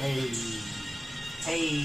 Hey. Hey.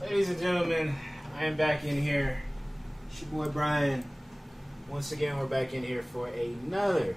Ladies and gentlemen, I am back in here. It's your boy Brian. Once again, we're back in here for another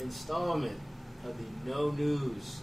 installment of the No News,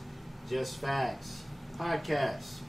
Just Facts podcast.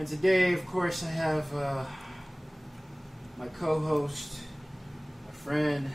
And today, of course, I have uh, my co host, my friend,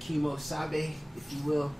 Kimo Sabe, if you will.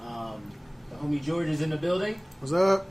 Um, the homie George is in the building, What's up?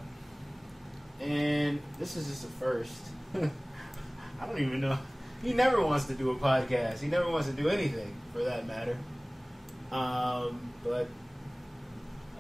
and this is just the first. I don't even know. He never wants to do a podcast. He never wants to do anything, for that matter. Um, but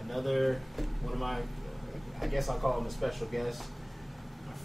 another one of my, I guess I'll call him a special guest,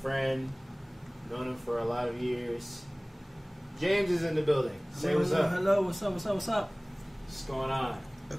friend, known him for a lot of years. James is in the building. Say hello, what's up. Hello, what's up? What's up? What's up? What's going on? This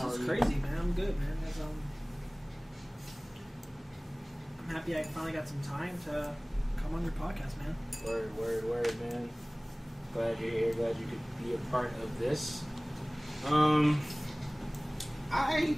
How is are you? crazy, man. I'm good, man. Um, I'm happy I finally got some time to come on your podcast, man. Word, word, word, man. Glad you're here. Glad you could be a part of this. Um, I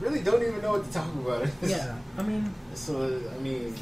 really don't even know what to talk about. Yeah, I mean, So I mean,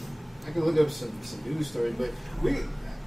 I could look up some some news stories, but we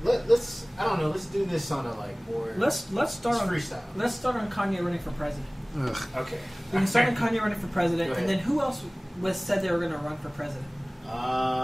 let, let's I don't know. Let's do this on a like more. let's let's start let's on freestyle. let's start on Kanye running for president. Ugh. Okay. We can start on Kanye running for president, and then who else was said they were going to run for president? Uh,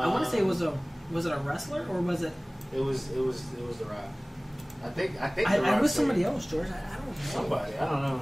I want to say it was a was it a wrestler or was it? It was it was it was the Rock. I think I think I, the I Rock was said- somebody else, George. I, I don't know. Somebody I don't know.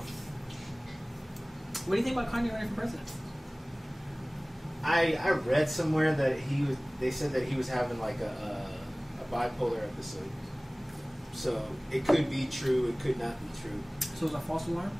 What do you think about Kanye running for president? I I read somewhere that he was. They said that he was having like a a, a bipolar episode. So it could be true. It could not be true. So it was a false alarm.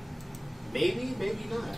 Maybe, maybe not. Okay.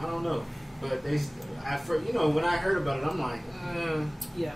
I don't know. But they, I for you know when I heard about it, I'm like, uh, Yeah.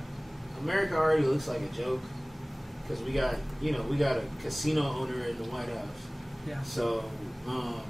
America already looks like a joke because we got you know we got a casino owner in the White House. Yeah. So um,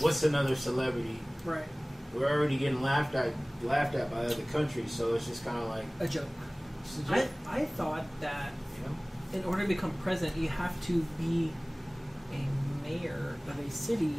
what's another celebrity? Right. We're already getting laughed at laughed at by other countries. So it's just kind of like A joke. it's a I joke, I thought that you know. in order to become president, you have to be a mayor of a city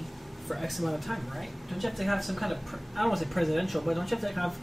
for X amount of time, right? Don't you have to have some kind of pre- I don't want to say presidential, but don't you have to have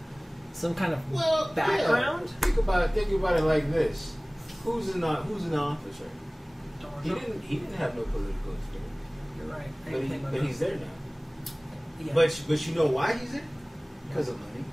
some kind of Well, background? Yeah. Think about it. Think about it like this: Who's in the Who's in the office right? He didn't. He didn't have no political experience, You're right. But, he, but he's there now. yeah. But but you know why he's there? Because of money.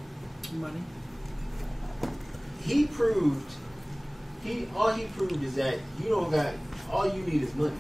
money. He proved. He all he proved is that you don't got all you need is money.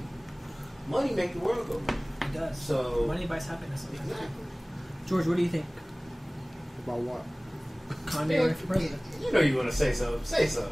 Money make the world go. round. It does. So money buys happiness. Sometimes. exactly. George, what do you think? About what? Kanye running for president. You know you want to say so. Say so.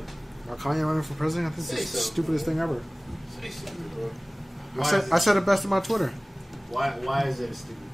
About Kanye running for president? I think Say it's the so. stupidest thing ever. Say so, bro. I said, is I said it best on my Twitter. Why why is it a stupid thing?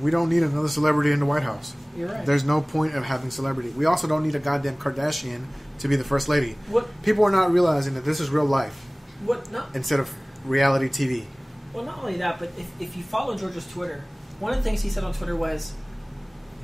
We don't need another celebrity in the White House. You're right. There's no point of having celebrity. We also don't need a goddamn Kardashian to be the first lady. what? People are not realizing that this is real life What? Not instead of reality TV. Well, not only that, but if, if you follow George's Twitter, one of the things he said on Twitter was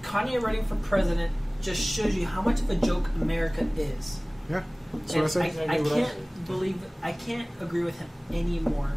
Kanye running for president just shows you how much of a joke America is. Yeah, that's and what I said. I, I I can't believe I can't agree with him anymore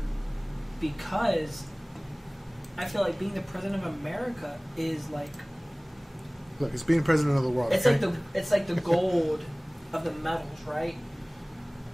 because I feel like being the president of America is like Look, it's being president of the world. it's okay? like the it's like the gold of the medals, right?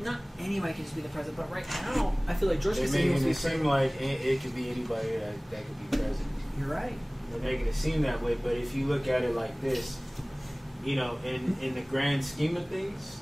Not anybody can just be the president, but right now I feel like George They're making it be seem like it, it could be anybody that, that could be president. You're right. They're making it seem that way, but if you look at it like this, you know, in in the grand scheme of things,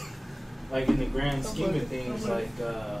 like in the grand scheme of things, like uh,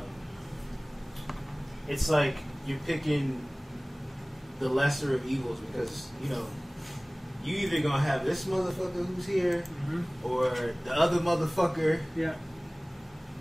it's like you're picking the lesser of evils because you know you either gonna have this motherfucker who's here Mm-hmm. or the other motherfucker Yeah.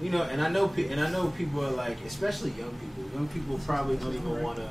you know, and I know, and I know people are like, especially young people. Young people probably don't even want to.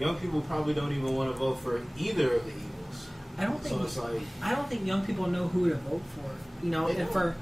Young people probably don't even want to vote for either of the evils. I don't think So it's like, I don't think young people know who to vote for. You know, and don't. for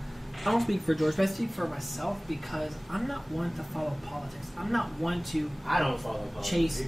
I don't speak for George, but I speak for myself because I'm not one to follow politics. I'm not one to I don't follow politics. chase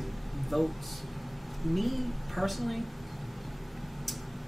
votes. Me personally,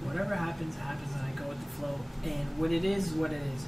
whatever happens, happens, and I go with the flow. And what it is, what it is.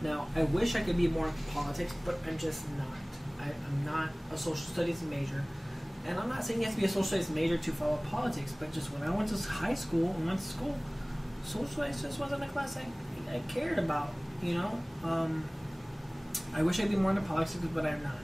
Now, I wish I could be more into politics, but I'm just not. I, I'm not a social studies major. And I'm not saying you have to be a social studies major to follow politics, but just when I went to high school and went to school, social studies just wasn't a class I, I cared about, you know? Um, I wish I'd be more into politics, but I'm not.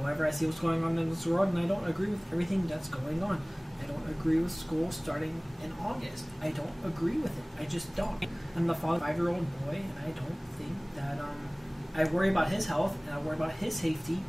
However, I see what's going on in this world, and I don't agree with everything that's going on. I don't agree with school starting in August. I don't agree with it. I just don't. I'm the father of a five-year-old boy, and I don't think that. Um, I worry about his health and I worry about his safety.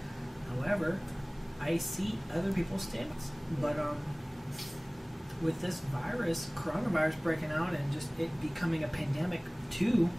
However, I see other people's stands. But um, with this virus, coronavirus breaking out, and just it becoming a pandemic too,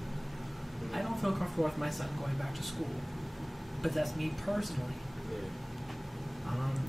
I don't feel comfortable with my son going back to school. But that's me personally. Um,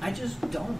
I just don't.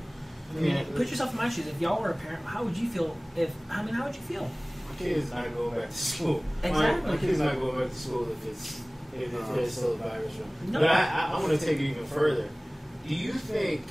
I mean, Yeah. put yourself in my shoes. If y'all were a parent, how would you feel? If I mean, how would you feel? My kid's not going back to school. My- Exactly. My, kid's not going back to school if it's if No. there's still a virus. Around. No. But I, I, I want to take it even further. Do you think?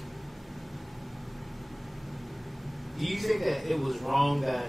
Do you think that it was wrong that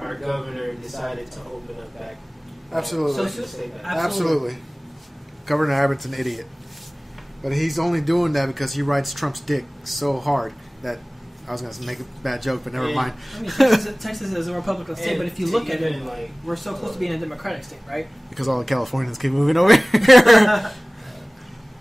our governor decided to open up back? Absolutely. back- So- back? Absolutely. Absolutely. Governor Abbott's an idiot. But he's only doing that because he rides Trump's dick so hard that I was going to make a bad joke, but never Yeah. mind. I mean, Texas, Texas is a Republican state, And but if you look at it, like, we're so close to being a Democratic state, right? Because all the Californians keep moving over here.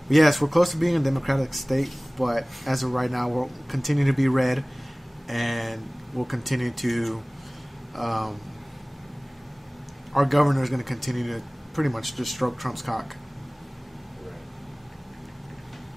yes, we're close to being a democratic state, but as of right now, we'll continue to be red, and we'll continue to. Um, our governor is going to continue to pretty much just stroke Trump's cock.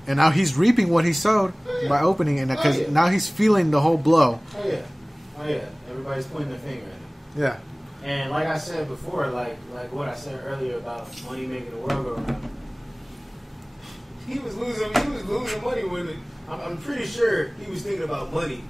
Right. And now he's reaping what he sowed by opening it because Oh, yeah. now he's feeling the whole blow. Oh yeah, oh yeah. Everybody's pointing their finger at him. Yeah. And like I said before, like like what I said earlier about money making the world go round. He was losing. He was losing money when it, I'm, I'm pretty sure he was thinking about money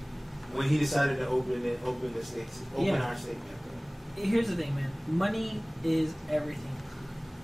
when he decided to open it, open the states, open Yeah. our state back Here's the thing, man. Money is everything.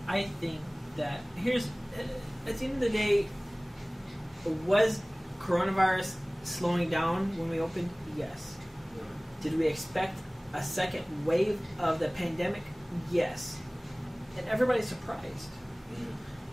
I think that here's at the end of the day, was coronavirus slowing down when we opened? Yes. Did we expect a second wave of the pandemic? Yes. And everybody's surprised.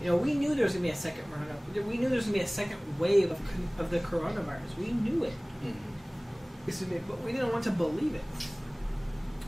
You know, we knew there was going to be a second run up. We knew there was going to be a second wave of, of the coronavirus. We knew it. Mm-hmm. Me, but we didn't want to believe it.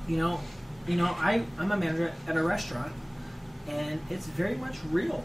You know, you know, I, I'm a manager at a restaurant, and it's very much real.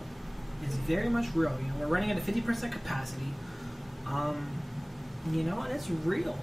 It's very much real. You know, we're running at a 50% capacity. Um, you know, and it's real.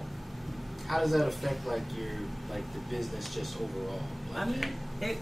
How does that affect like your like the business just overall? Like, I mean, it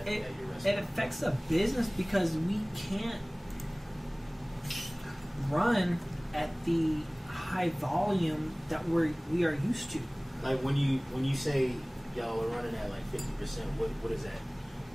at, it, at it affects the business because we can't run at the high volume that we're we are used to. Like when you when you say y'all are running at like fifty percent, what what is that?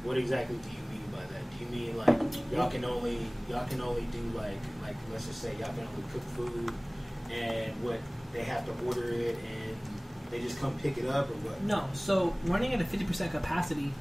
What exactly do you mean by that? Do you mean like y'all can only y'all can only do like like let's just say y'all can only cook food and what they have to order it and they just come pick it up or what? No, so running at a fifty percent capacity.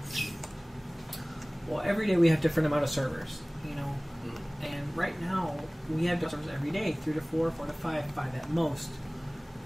Well, every day we have different amount of servers, you know, Mm. and right now we have servers every day, three to four, four to five, five at most.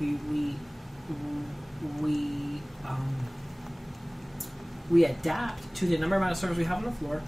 We we we um, we adapt to the number amount of servers we have on the floor,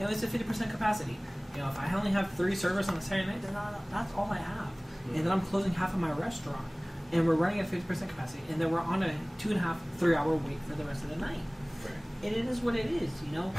and it's a fifty percent capacity. You know, if I only have three servers on a Saturday night, then I- that's all I have, and then I'm closing half of my restaurant, and we're running at fifty percent capacity, and then we're on a two and a half, three hour wait for the rest of the night. Right. And it is what it is, you know.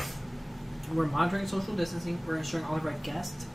We're monitoring social distancing. We're ensuring all of our guests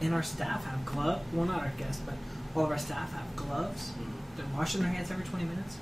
and our staff have gloves. Well, not our guests, but all of our staff have gloves. Mm. They're washing their hands every 20 minutes.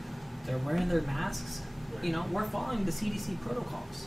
They're wearing their masks. Right. You know, we're following the CDC protocols.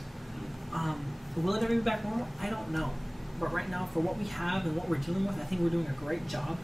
Mm. Um, will it ever be back normal? I don't know. But right now, for what we have and what we're dealing with, I think we're doing a great job.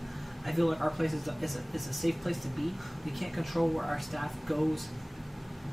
I feel like our place is a, is a, is a safe place to be. We can't control where our staff goes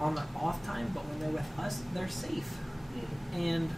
on their off time, but when they're with us, they're safe. And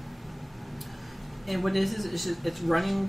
and what it is is it's, just, it's running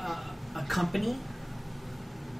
uh, a company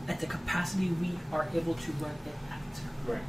at the capacity we are able to run it at. Right.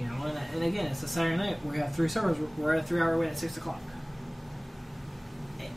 You know, and, and again, it's a Saturday night. We have three servers. We're- We're at a three-hour wait at six o'clock.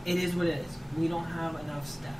It- is what it is. We don't have enough staff.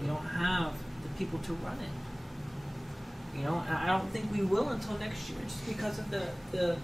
We don't have the people to run it. You know, I don't think we will until next year, just because of the the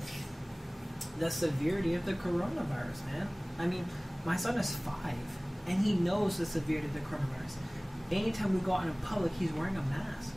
the severity of the coronavirus, man. I mean, my son is five, and he knows the severity of the coronavirus. Anytime we go out in public, he's wearing a mask.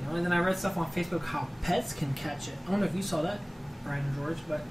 You know, and then I read stuff on Facebook how pets can catch it. I don't know if you saw that, Brian and George, but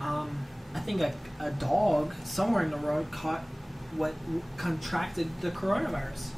um, I think a, a dog somewhere in the world caught what contracted the coronavirus.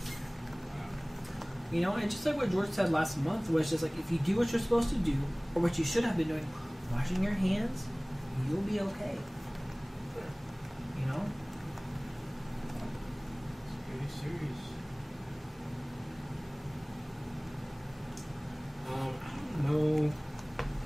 You know, and just like what George said last month was just like if you do what you're supposed to do, or what you should have been doing, washing your hands, you'll be okay. You know? It's pretty serious. Um, I don't know.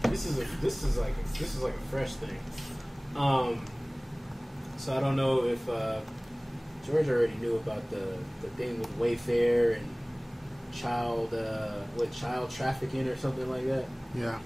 This is a this is like this is like a fresh thing. Um, so I don't know if uh, George already knew about the the thing with Wayfair and child uh, what child trafficking or something like that. Yeah.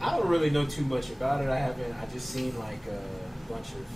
I don't really know too much about it. I haven't. I just seen like a bunch of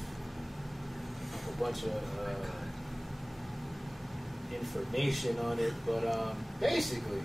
like a bunch of uh, information on it, but um, basically,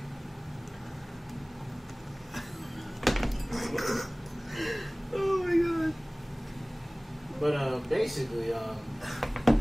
Oh my god. But um, basically, um,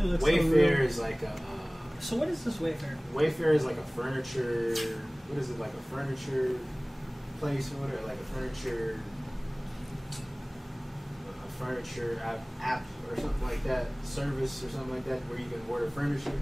It looks so Wayfair real. is like a uh, So what is this Wayfair? Wayfair is like a furniture. What is it like a furniture place or whatever? Like a furniture. A furniture app, app or something like that, service or something like that, where you can order furniture.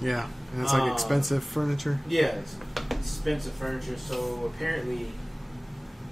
Yeah, and it's like Uh, expensive furniture. Yeah, it's expensive furniture. So apparently,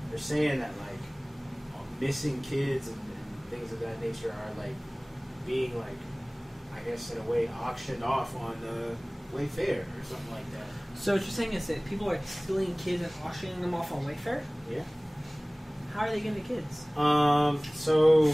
they're saying that like missing kids and, and things of that nature are like being like, I guess in a way auctioned off on uh, Wayfair or something like that. So what you're saying is that people are stealing kids and auctioning them off on Wayfair? Yeah. How are they getting the kids? Um. So,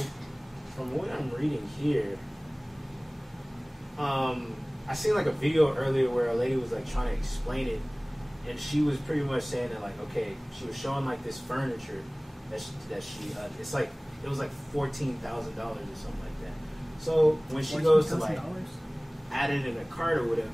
from what I'm reading here, um, I seen like a video earlier where a lady was like trying to explain it, and she was pretty much saying that like, okay, she was showing like this furniture that she, that she uh, it's like it was like fourteen thousand dollars or something like that. So when she goes to like add it in a card or whatever,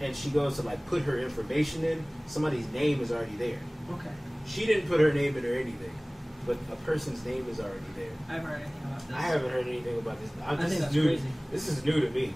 and she goes to like put her information in, somebody's name is already there. Okay. She didn't put her name in or anything, but a person's name is already there. I haven't heard anything about this. I haven't heard anything about this. I, this is new. crazy. This is new to me.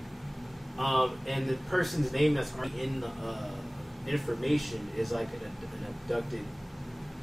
Um, and the person's name that's already in the uh, information is like an, an abducted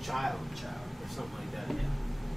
child, Child. or something like that. Yeah.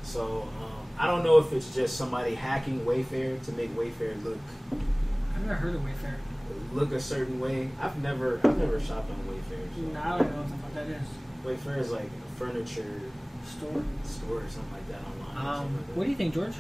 So um, I don't know if it's just somebody hacking Wayfair to make Wayfair look I've never heard of Wayfair. look a certain way. I've never I've never shopped on Wayfair. So. No, I don't know what that is. Wayfair is like a furniture Store. store or something like that online. or Um, something like that. what do you think, George?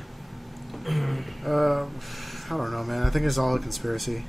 Uh, I don't know, man. I think it's all a conspiracy.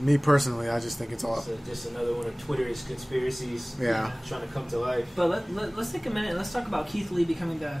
Me personally, I just think it's all. So just another one of Twitter's conspiracies. Yeah. Trying to come to life. But let, let, let's take a minute and let's talk about Keith Lee becoming the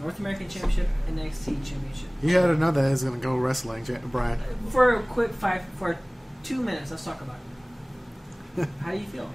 North American Championship and NXT Championship. You had another that is going to go wrestling, Brian. Uh, for a quick five, for two minutes, let's talk about it. How do you feel?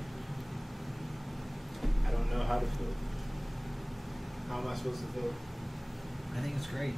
I don't know how to feel. How am I supposed to feel? I think it's great.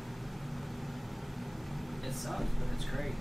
It sucks, but it's great.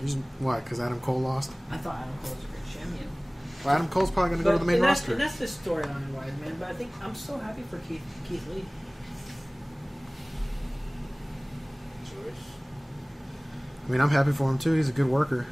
You just, what? Because Adam Cole lost. I thought Adam Cole was a great champion. Well, Adam Cole's probably going to go to the main and that's, roster. And that's the storyline wise, man. But I think I'm so happy for Keith Keith Lee. George? I mean, I'm happy for him too. He's a good worker.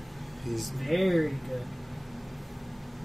He's Very good.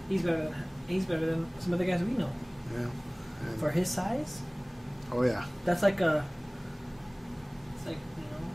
He's better than he's better than some of the guys we know. yeah. And- For his size, oh yeah. that's like a. It's like you know,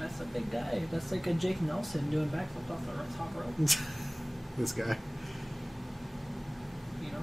that's a big guy. That's like a Jake Nelson doing backflips off the top rope. this guy. You know.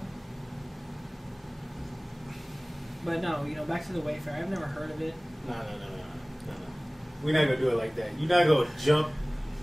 But no, you know, back to the Wayfair. I've never heard of it. No, no, no, no, no, no, no. We're not gonna do it like that. You're not gonna jump.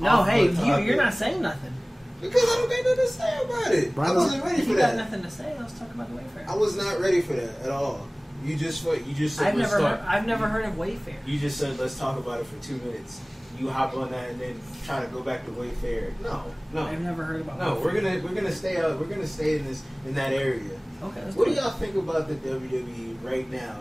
No, off hey, the you, you're not saying nothing. Because I don't got nothing to say about it. Brian I wasn't ready If for you got nothing to say, let's talk about the Wayfair. I was not ready for that at all. You just what? You just said I've never talk. heard, I've never heard of Wayfair. You just said let's talk about it for two minutes. You hop on that and then try to go back to Wayfair. No, no, I've never heard about. no. Wayfair. We're gonna we're gonna stay out. We're gonna stay in this in that area. Okay, What do do y'all think about the WWE right now?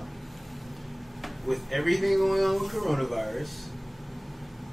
With everything going on with coronavirus,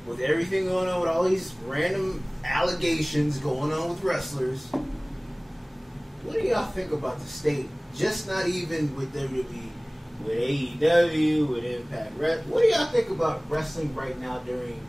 with everything going on with all these random allegations going on with wrestlers, what do y'all think about the state? Just not even with WWE, with AEW, with Impact. Re- What do y'all think about wrestling right now during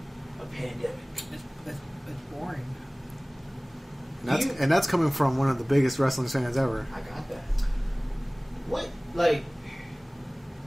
a pandemic? It's, it's, it's boring. And that's, You- and that's coming from one of the biggest wrestling fans ever. I got that. What like?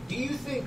Do you think?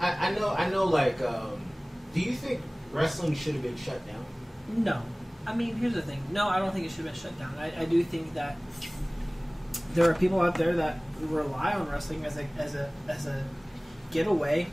I, I know. I know. Like, um, do you think wrestling should have been shut down? No. I mean, here's the thing. No, I don't think it should have been shut down. I, I do think that there are people out there that rely on wrestling as a as a as a getaway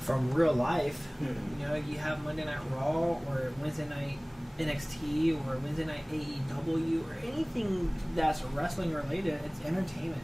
from real life. Hmm. You know, you have Monday Night Raw or Wednesday Night NXT or Wednesday Night AEW or anything that's wrestling related. It's entertainment.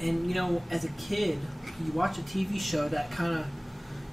And you know, as a kid, you watch a TV show that kind of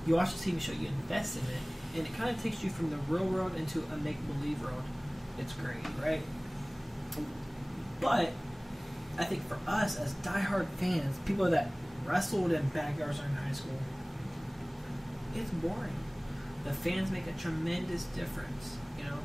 you watch a TV show, you invest in it, and it kind of takes you from the real world into a make believe world. It's great, right? But I think for us as diehard fans, people that wrestled in backyards in high school, it's boring. The fans make a tremendous difference, you know.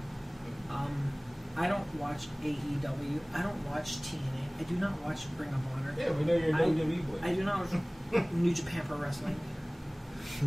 Um, I don't watch AEW. I don't watch TNA. I do not watch Ring of Honor. Yeah, we know you're a I- WWE boy. I do not watch New Japan Pro Wrestling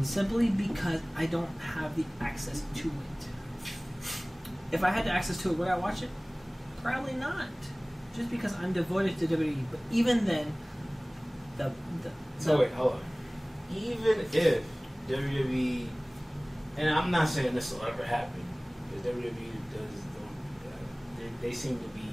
simply because I don't have the access to it. If I had the access to it, would I watch it? Probably not. Just because I'm devoted to WWE. But even then, the the, So the- wait, hold on. Even if WWE, and I'm not saying this will ever happen, because WWE does, they, they seem to be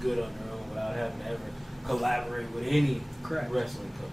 good on their own without having to ever collaborate with any correct. wrestling company.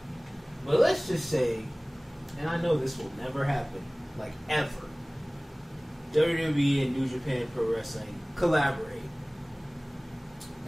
But let's just say, and I know this will never happen, like ever. WWE and New Japan Pro Wrestling collaborate,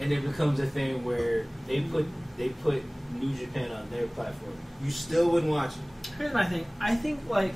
and it becomes a thing where they put they put New Japan on their platform. You still wouldn't watch it. Here's my thing. I think like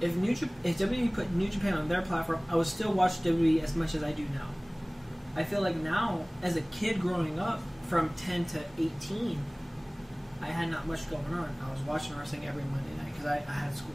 if New Jap- if WWE put New Japan on their platform, I would still watch WWE as much as I do now. I feel like now, as a kid growing up from 10 to 18, I had not much going on. I was watching wrestling every Monday night because I, I had school.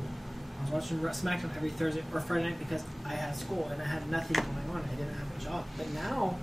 I was watching SmackDown every Thursday or Friday night because I had school and I had nothing going on. I didn't have a job. But now,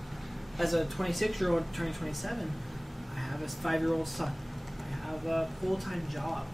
as a 26 year old turning 27, I have a five year old son. I have a full time job.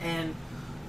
And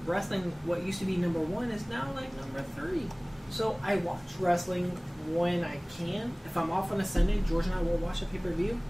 wrestling, what used to be number one, is now like number three. So I watch wrestling when I can. If I'm off on a Sunday, George and I will watch a pay per view.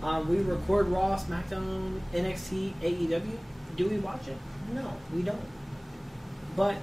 Um, we record Raw, SmackDown, NXT, AEW. Do we watch it? No, we don't. But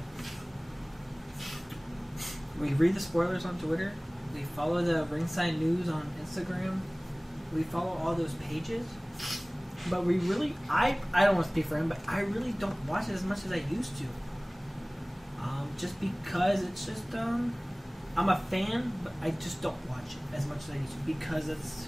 we read the spoilers on Twitter. We follow the Ringside News on Instagram. We follow all those pages. But we really, I, I don't want to speak for him, but I really don't watch it as much as I used to. Um, just because it's just, um, I'm a fan, but I just don't watch it as much as I used to because it's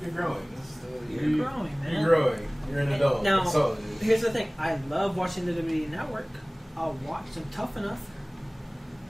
You're growing. The- you're you- growing, man. You're growing. You're an adult. now- That's all it is. Here's the thing: I love watching the WWE Network. I'll watch some Tough Enough.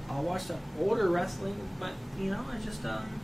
I'll watch some older wrestling, but you know, I just um,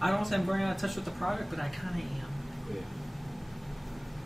I don't say I'm going out of touch with the product, but I kind of am. Yeah.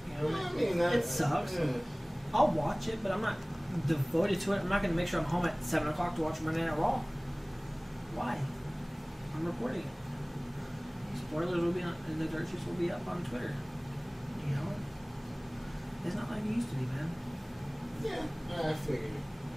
You know, I mean, that, it sucks. yeah. I'll watch it, but I'm not devoted to it. I'm not going to make sure I'm home at seven o'clock to watch Monday Night Raw. Why? I'm recording it. Spoilers will be on, and the dirt sheets will be up on Twitter. You know, it's not like it used to be, man. Yeah, I figured.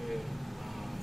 Yeah. Um,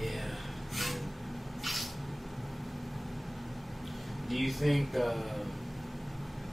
yeah. Do you think? Uh,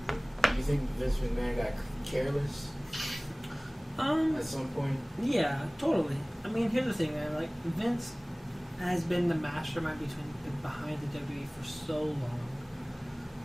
do you think Vince McMahon got careless Um, at some point? yeah, totally. I mean, here's the thing, man. Like Vince has been the mastermind between behind the WWE for so long.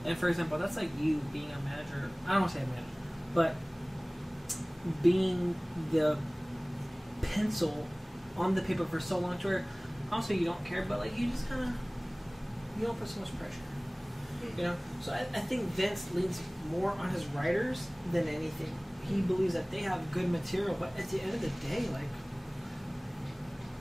And for example, that's like you being a manager. I don't want to say a manager, but being the pencil on the paper for so long to where also you don't care, but like you just kind of you don't put so much pressure. You know, so I, I think Vince leans more on his writers than anything. He believes that they have good material, but at the end of the day, like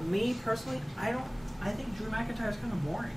me personally, I don't. I think Drew McIntyre is kind of boring.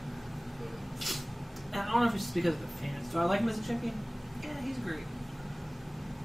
And I don't know if it's just because of the fans. Do I like him as a champion? Yeah, he's great.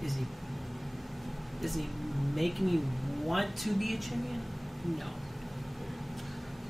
Is he? Does he make me want to be a champion? No.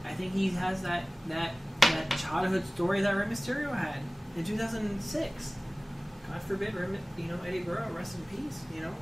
I think he has that that that childhood story that Rey Mysterio had in 2006. God forbid, rem- you know, Eddie Guerrero, rest in peace, you know.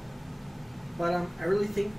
But um, I really think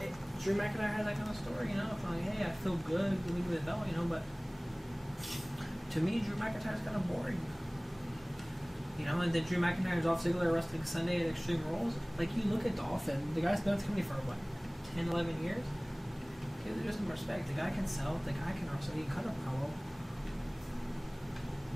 it, Drew McIntyre has that kind of story, you know. It's like, hey, I feel good, give the belt, you know. But to me, Drew McIntyre's kind of boring. You know, and then Drew McIntyre's Dolph Ziggler wrestling Sunday at Extreme Rules. Like, you look at Dolphin, the guy's been with the company for what, 10, 11 years? Give the some respect. The guy can sell, the guy can wrestle, he can cut a promo.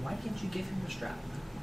Why can't you give him the strap,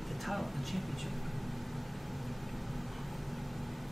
the title, the championship?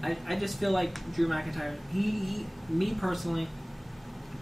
I, I just feel like Drew McIntyre, he, he, me personally,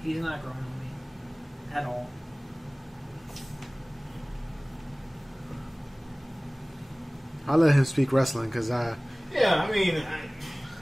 he's not growing on me at all. I'll let him speak wrestling because I. Yeah, I mean, I,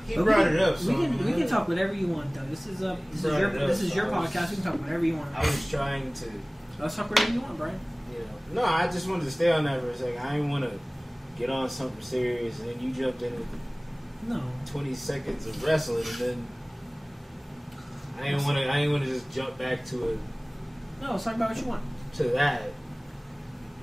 he But brought we, it up. We can we can uh, talk whatever you want though. This is a this is your up, this is so your was- podcast. We can talk whatever you want. I was trying to, Let's talk whatever you want, Brian. you know, no, I just wanted to stay on that for a second. I didn't want to get on something serious, and then you jumped in with No, 20 seconds of wrestling, and then I didn't want to. I didn't want to just jump back to it no. Let's talk about what you want. to that.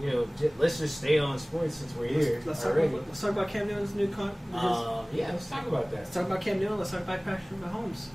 You know, j- let's just stay on sports since we're here Let's, let's talk about let's talk about Cam Newton's new con. his- Um, yeah, let's talk about that. let's talk about Cam Newton. Let's talk about Patrick Mahomes.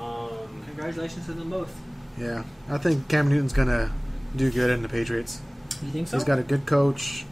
Um, Congratulations to them both. Yeah, I think Cam Newton's gonna do good in the Patriots. You think so? He's got a good coach.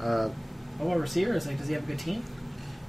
Uh, Oh, what receivers? Like, does he have a good team?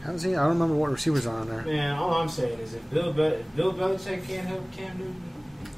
haven't seen. I don't remember what receivers are on there. man, all I'm saying is if Bill Bel- if Bill Belichick can't help Cam Newton,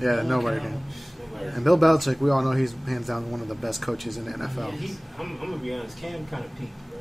Yeah, nobody Cam. can. Nobody. And Bill Belichick, we all know he's hands down one of the best coaches in the Yeah, NFL. he, I'm, I'm gonna be honest. Cam kind of peaked, bro.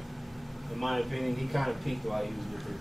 In my opinion, he kind of peaked while he was with the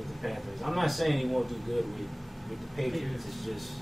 with the Panthers. I'm not saying he won't do good with with the Patriots. It's just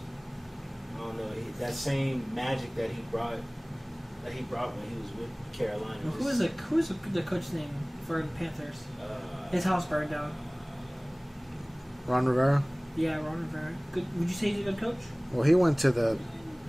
I don't know he, that same magic that he brought that he brought when he was with Carolina. Well, who is the who is the, the coach's name for the Panthers? Uh, His house burned down. Ron Rivera. Yeah, Ron Rivera. Good. Would you say he's a good coach? Well, he went to the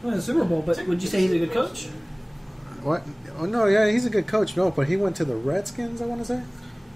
He won the Super Bowl, but would you say he's a good coach? what? Oh no, yeah, he's a good coach. No, but he went to the Redskins. I want to say.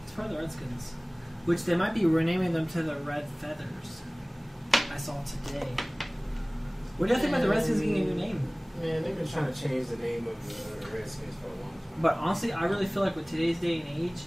It's probably the Redskins, which they might be renaming them to the Red Feathers. I saw today. What do you think about the Redskins getting a new name? Man, they've been trying to change the name of the, the Redskins for a long time. But honestly, I really feel like with today's day and age,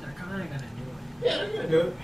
they're kind of gonna do it. Yeah, they're gonna do it.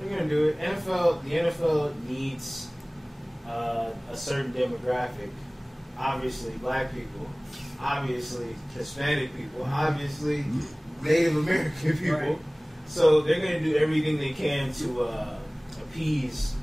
They're gonna do it. NFL, the NFL needs uh, a certain demographic. Obviously, black people. Obviously, Hispanic people. Obviously, Native American people. Right. So they're gonna do everything they can to uh, appease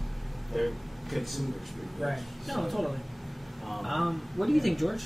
their consumers. pretty much. No, So, totally. Um, Um, what do you think, George?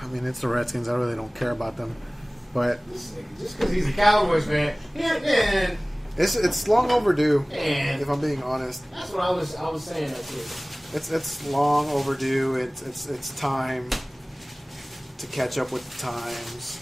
I mean, it's the Redskins. I really don't care about them, but just because he's a Cowboys fan, yeah, man, it's it's long overdue. If I'm being honest, That's what I was. I was saying that too. it's it's long overdue. It's it's it's time to catch up with the times.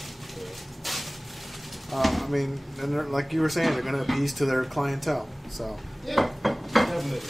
Uh, I mean, and they're, like you were saying, they're going to appease to their clientele. So Yeah, definitely.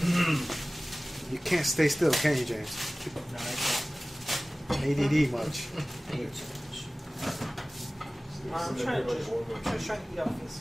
you can't stay still, can you, James? No, ADD much. Thank you so much. I'm trying to just. I'm just trying to eat off this.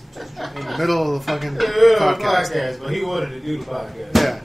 In the middle of the fucking Yeah, yeah, podcast. podcast, but he wanted to do the podcast. Yeah.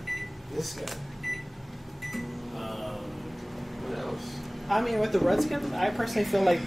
This guy. Um, what else? I mean, with the Redskins, I personally feel like,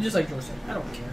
just like George said, I don't care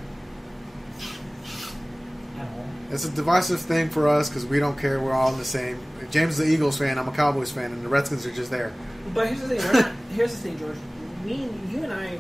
at all. It's a divisive thing for us because we don't care. We're all in the same. James is the Eagles fan. I'm a Cowboys fan, and the Redskins are just there. But here's the thing. We're not, here's the thing, George. Me, and you, and I,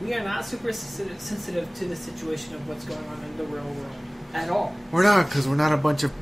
we are not super sensitive, sensitive to the situation of what's going on in the real world at all. We're not because we're not a bunch of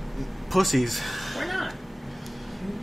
pussies. We're not.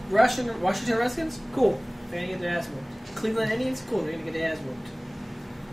Russian, Washington Redskins, cool. They're gonna get their ass whooped. Cleveland Indians, cool. They're gonna get their ass whooped.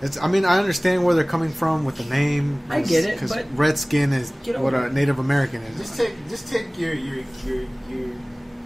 It's. I mean, I understand where they're coming from with the name. I get it, because but- Redskin is what a. Native American is. Just take, just take your your your your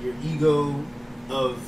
your ego of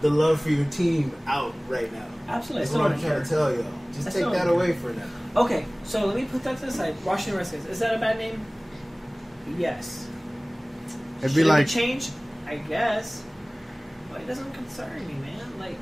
the love for your team out right now. Absolutely. That's still what I'm trying care. to tell y'all. Just I take still that away for now. Okay, so let me put that to the side. Washington Redskins. Is that a bad name? Yes. It'd Should be it like change, I guess, but it doesn't concern me, man. Like,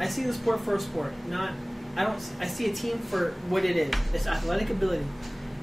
I see the sport for a sport, not. I don't. I see a team for what it is. Its athletic ability.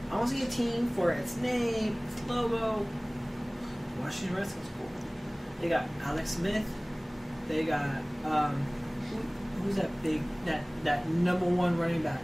I don't see a team for its name, its logo. Washington Redskins, cool. They got Alex Smith. They got um, who- who's that big that that number one running back?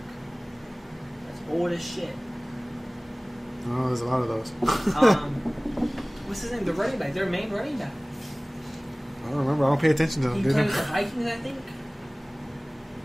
That's old as shit. Oh, there's a lot of those. Um, what's his name? The running back, their main running back. I don't remember. I don't pay attention to them, He dude. plays the Vikings, I think.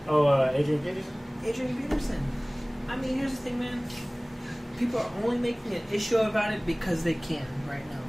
Oh, uh, Adrian Peterson. Adrian Peterson. I mean, here's the thing, man. People are only making an issue about it because they can right now,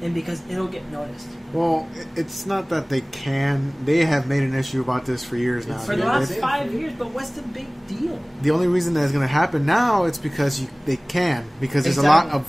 and because it'll get noticed. Well, it's not that they can. They have made an issue about this for years now. For the last they- five years, but what's the big deal? the only reason that it's going to happen now it's because you, they can because there's a lot of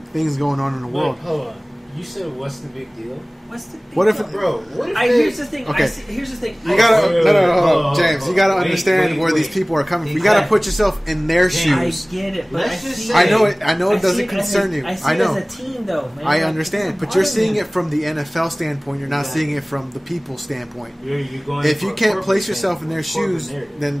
things going on in the Wait, world. hold on. You said what's the big deal, What's the big What if bro? What if I, they, here's the thing. Okay. I see, here's the thing. You gotta wait, no no wait, no, wait, hold on, hold James. You gotta wait, understand wait, where these people are coming. from. You gotta put yourself in their James, I get it, but Let's I just see say- I know it. I know I it doesn't see as a- concern you. I see I it know. as a team, though. Man. I understand, it but you're seeing it from the NFL standpoint. You're not Exactly. seeing it from the people standpoint. You're, you're going If you can't place yourself in their shoes, then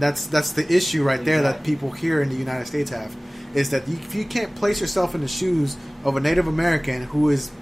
that's that's the issue right there that people here in the United States have. Is that if you can't place yourself in the shoes of a Native American who is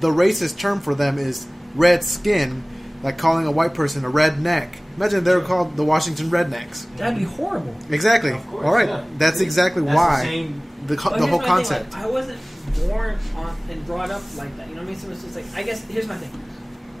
the racist term for them is red skin, like calling a white person a redneck. Imagine they were called the Washington Rednecks. That'd be horrible. Exactly. Course, All right. yeah. That's exactly That's why the same the, co- the whole my thing, concept. like, I wasn't born on and brought up like that. You know what I mean? So it's just like I guess here's my thing.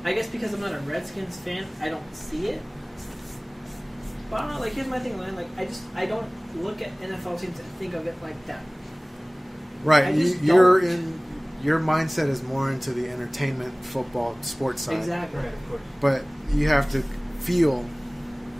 I guess because I'm not a Redskins fan, I don't see it. But I don't know, like here's my thing, man. Like I just I don't look at NFL teams and think of it like that. right. You, you're don't. in. Your mindset is more into the entertainment, football, sports side. Exactly. right, of course. but you have to feel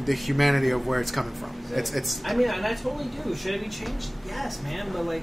the humanity of where it's coming from. It's it's I mean, and I totally do. Should it be changed? Yes, man. But like,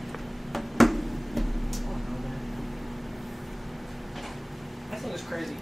I don't know, man. I think it's crazy.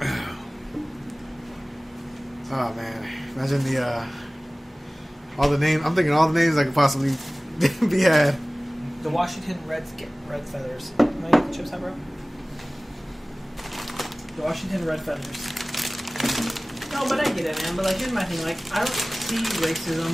oh man, imagine the uh, all the names. I'm thinking all the names that could possibly be had. The Washington Reds Red Feathers. How many chips have bro? The Washington Red Feathers. No, but I get it, man. But like, here's my thing. Like, I don't see racism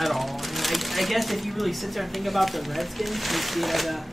at all. And I, I guess if you really sit there and think about the Redskins, you see it as a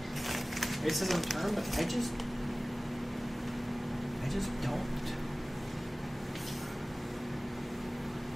racism term. But I just, I just don't.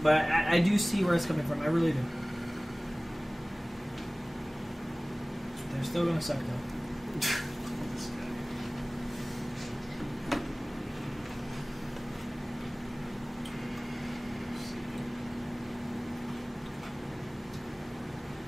But I, I do see where it's coming from. I really do. They're still gonna suck though.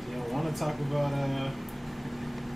You don't want to talk about. Uh,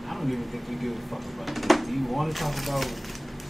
I don't even think we give a fuck about this. Do you want to talk about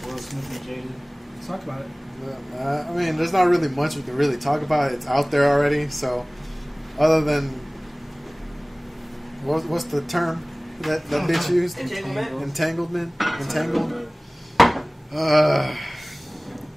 Will Smith and Jada? Let's talk about it. Uh, I mean, there's not really much we can really talk about. It's out there already. So, other than what, what's the term that that bitch used? Entanglement? Entanglement. Entangled. Uh,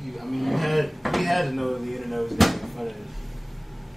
You, I mean, you had you had to know the internet was going to be fun of this.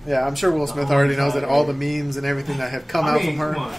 yeah, I'm sure Will Smith already knows that all the memes and everything that have come I out mean, from her. Come on.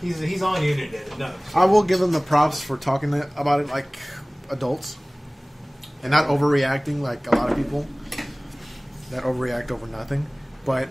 He's he's on the internet enough. I will give him the props for talking about it like adults and not overreacting like a lot of people that overreact over nothing. But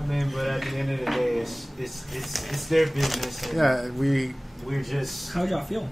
I mean, but at the end of the day, it's it's it's, it's their business. And yeah, we we're just. How'd y'all feel?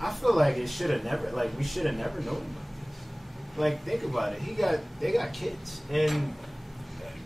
I feel like it should have never. Like we should have never known about this. Like think about it. He got they got kids, and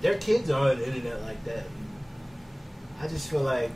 their kids are on the internet like that. I just feel like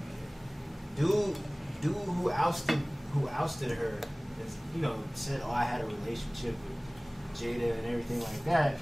dude, dude who ousted who ousted her, is, you know, said, "Oh, I had a relationship with Jada and everything like that."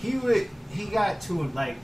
He would he got to like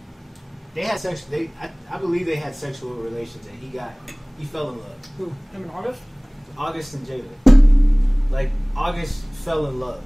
they had sex. They I, I believe they had sexual relations, and he got he fell in love. Who? Him and August? August and Jada. Like August fell in love,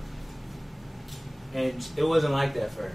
and it wasn't like that for her.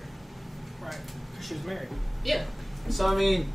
Right. Because she was married. Yeah. So I mean,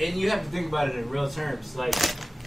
and you have to think about it in real terms. Like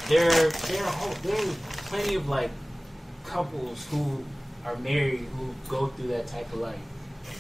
there, there are whole- there are plenty of like couples who are married who go through that type of like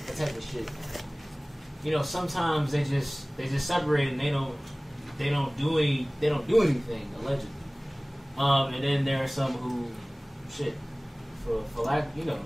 that type of shit. You know, sometimes they just they just separate and they don't they don't do any they don't do anything allegedly. Um, and then there are some who shit for for lack you know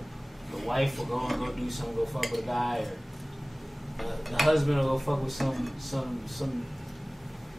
the wife will go and go do something go fuck with a guy or uh, the husband will go fuck with some some some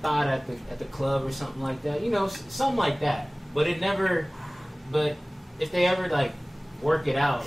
thought at the at the club or something like that. You know, something like that. But it never. But if they ever like work it out?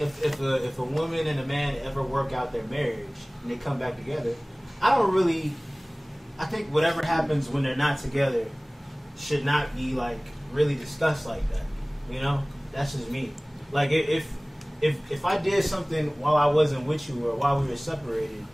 If if a if a woman and a man ever work out their marriage and they come back together, I don't really. I think whatever happens when they're not together should not be like really discussed like that. You know, that's just me. Like if if if I did something while I wasn't with you or while we were separated,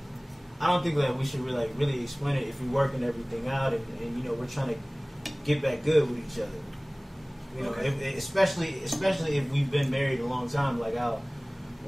I don't think that we should really like really explain it if we're working everything out and, and you know we're trying to get back good with each other. You know, Okay. if, especially especially if we've been married a long time, like how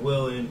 Will and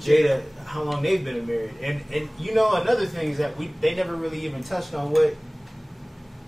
Jada, how long they've been married, and and you know another thing is that we they never really even touched on what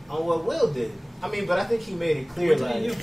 on what Will did. I mean, but I think he made it clear like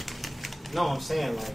no, I'm saying like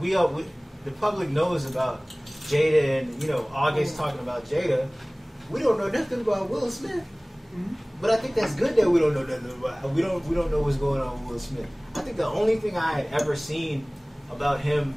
we are we, the public knows about Jada and you know August talking about Jada. We don't know nothing about Will Smith. Mhm. But I think that's good that we don't know nothing about. We don't we don't know what's going on with Will Smith. I think the only thing I had ever seen about him,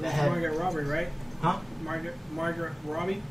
That had- Margaret Robbie, right? huh? Margaret Margaret Robbie.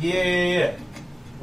Yeah, yeah, yeah.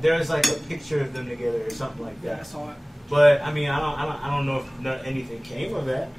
There's like a picture of them together or something like Yeah, I that. saw it. But I mean, I don't, I don't, I don't know if no, anything came of that.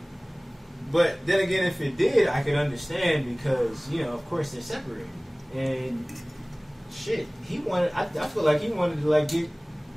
But then again, if it did, I could understand because you know, of course, they're separated, and shit, he wanted. I, I feel like he wanted to like get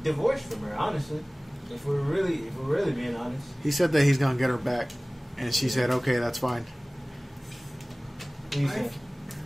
divorced from her. Honestly, if we're really, if we're really being honest. He said that he's gonna get her back, and she said, "Okay, that's fine." What are you I- saying?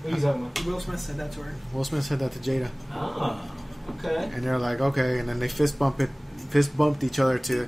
What are you talking about? Will Smith said that to her. Will Smith said that to Jada, Ah, okay. and they're like, "Okay," and then they fist bump it, fist bumped each other to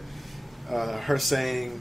uh, her saying,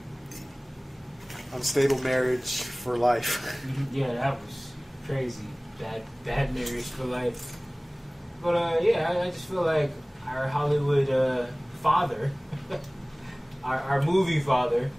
"Unstable marriage for life." Yeah, that was crazy. Bad, bad marriage for life. But uh, yeah, I, I just feel like our Hollywood uh, father, our, our movie father,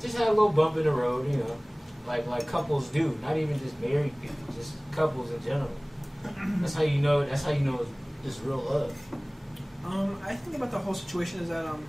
just had a little bump in the road. You know, like like couples do. Not even just married people, just couples in general. That's how you know. That's how you know it's, it's real love. Um, I think about the whole situation is that um,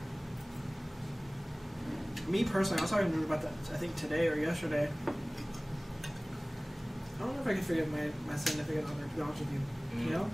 me personally, I was talking about that. I think today or yesterday. I don't know if I can forgive my, my significant other. To be honest with you, you know,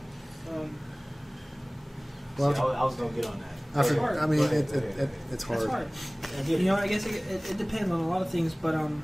um, Well, See, I, was- I was gonna get on that. I, It's hard. I mean, Go it, it, it, it's hard. it's hard. You know, I guess it, it, it depends on a lot of things, but um,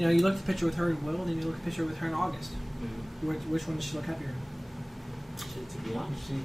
you know, you look at the picture with her in Will, and then you look at the picture with her in August. Mhm. Which, which one does she look happier? Shit, to be honest, she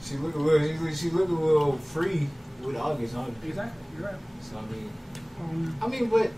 she look a little she, she look a little free with August on. Exactly, you're right. So I mean, Um, I mean, but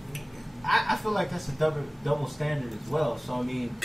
I, I feel like that's a double double standard as well. So I mean,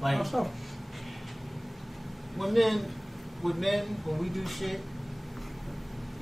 like how so? when men with men when we do shit,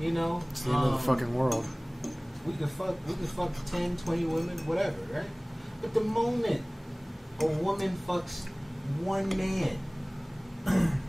you know, It's the end of the um, fucking world. we could fuck we could fuck 10, 20 women, whatever, right? But the moment a woman fucks one man,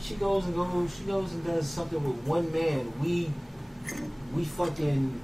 she goes and goes, she goes and does something with one man. We, we fucking,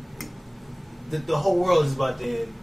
the, the whole world is about to end.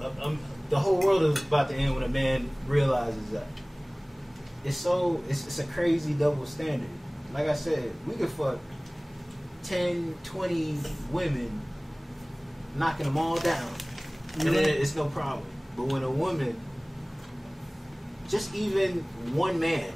Uh, um, the whole world is about to end when a man realizes that. It's so, it's, it's a crazy double standard. Like I said, we could fuck 10, 20 women, knocking them all down, and then it's no problem. But when a woman, just even one man,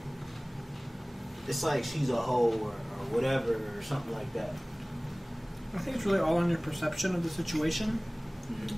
it's like she's a hoe or, or whatever or something like that. I think it's really all on your perception of the situation. You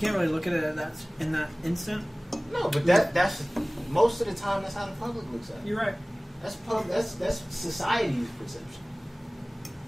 can't really look at it at that in that instant. No, but that that's most of the time that's how the public looks at it. You're right. That's pub, that's that's society's perception.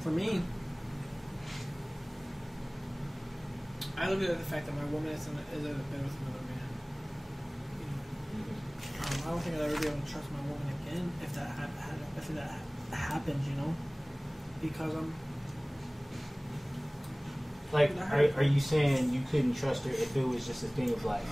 For me, I look at the fact that my woman is, in, is a, been with another man. You know, um, I don't think I'll ever be able to trust my woman again if that had if that ha- happens. You know, because I'm Like, are, are you saying you couldn't trust her if it was just a thing of like,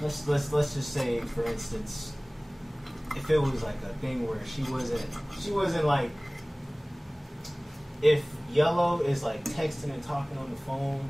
let's let's let's just say, for instance, if it was like a thing where she wasn't she wasn't like, if yellow is like texting and talking on the phone,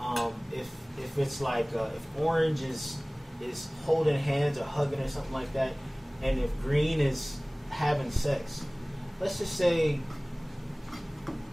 um, if if it's like uh, if orange is is holding hands or hugging or something like that, and if green is having sex, let's just say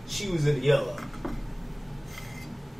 she was in yellow.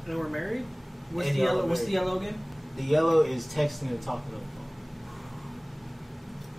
and we're married. What's And the yellow? What's the yellow again? The yellow is texting and talking on the phone,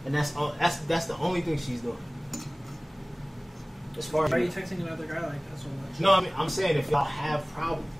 and that's all. That's that's the only thing she's doing. As far as are you texting another guy like that so much? no, I mean I'm saying if y'all have problems,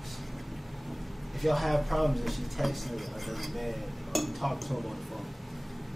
if y'all have problems and she texts him like a man or talk to him on the phone.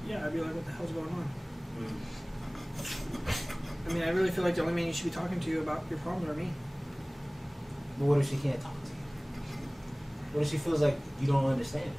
Yeah, I'd be like, what the hell's going on? Mm. I mean, I really feel like the only man you should be talking to about your problems are me. But what if she can't talk to you? What if she feels like you don't understand?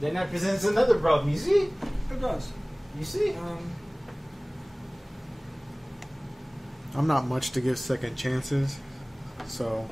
Then that presents another problem. You see? It does. You see? Um, I'm not much to give second chances, so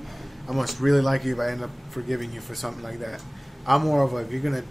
I must really like you if I end up forgiving you for something like that. I'm more of a if you're gonna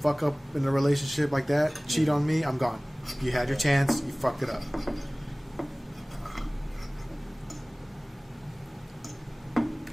fuck up in a relationship like that, cheat on me, I'm gone. You had your chance, you fucked it up.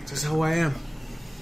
Just who I am.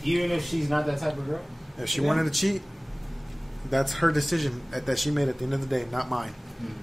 Even if she's not that type of girl. If she Yeah. wanted to cheat, that's her decision that that she made at the end of the day, not mine. Mm.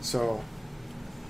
So,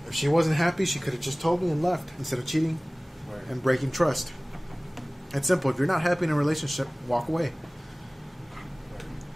if she wasn't happy, she could have just told me and left instead of cheating and breaking trust. It's simple. If you're not happy in a relationship, walk away.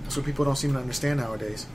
That's what people don't seem to understand nowadays.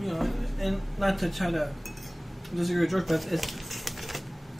you know, and not to try to disagree with George, but it's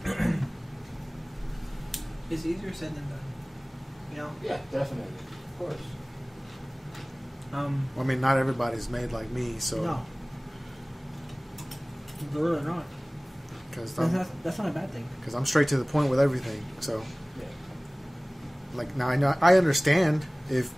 it's easier said than done. You know, Yeah, definitely. Of course. um, I mean, not everybody's made like me, so no, they're really not. Because That's not, that's not a bad thing. cause I'm straight to the point with everything. So, Yeah. like now I know I understand if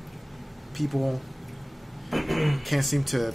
people can't seem to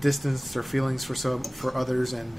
distance their feelings for some for others and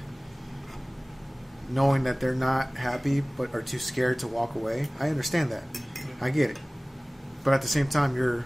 knowing that they're not happy but are too scared to walk away. I understand that. Mm-hmm. I get it. But at the same time you're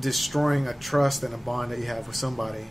destroying a trust and a bond that you have with somebody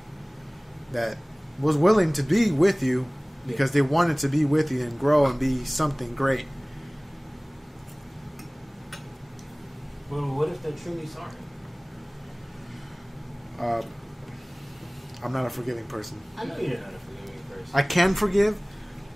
that was willing to be with you because they wanted to be with you and grow and be something great. Well, what if they're truly sorry? Uh, I'm not a forgiving person. I know you're not a forgiving person. I can forgive,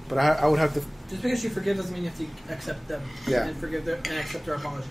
but I, I would have to. Just because you forgive doesn't mean you have to accept them Yeah. and forgive their and accept their apology.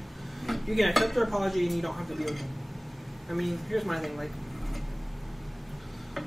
You can accept their apology and you don't have to deal with them. I mean, here's my thing: like,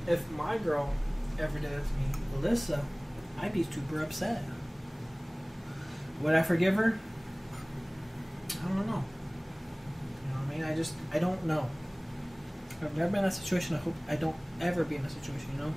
if my girl ever did it to me, Melissa, I'd be super upset. Would I forgive her? I don't know. You know what I mean? I just I don't know. I've never been in that situation. I hope I don't ever be in that situation. You know,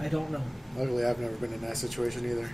I don't know. Luckily, I've never been in that situation either.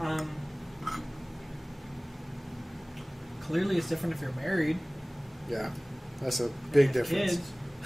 Um, clearly, it's different if you're married. Yeah, that's a big difference.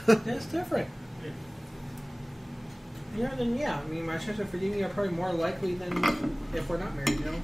Kids. it's different. Yeah, then yeah. I mean, my chances of forgiving you are probably more likely than if we're not married. You know.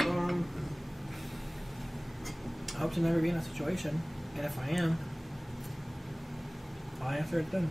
Um, I hope to never be in that situation, and if I am, I'll answer it then.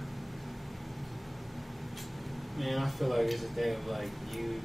Man, I feel like it's a thing of like you,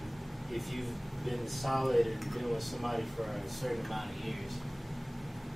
if you've been solid and been with somebody for a certain amount of years,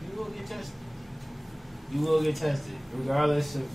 you will get tested. You will get tested, regardless of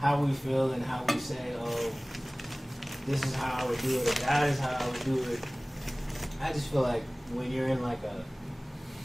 how we feel and how we say, "Oh, this is how I would do it," or "That is how I would do it." I just feel like when you're in like a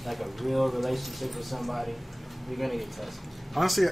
like a real relationship with somebody, you're gonna get tested. Honestly,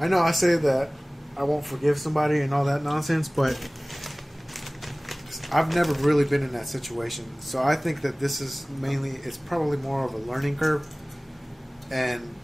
I know I say that I won't forgive somebody and all that nonsense, but I've never really been in that situation. So I think that this is mainly, it's probably more of a learning curve, and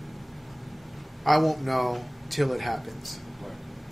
I won't know till it happens.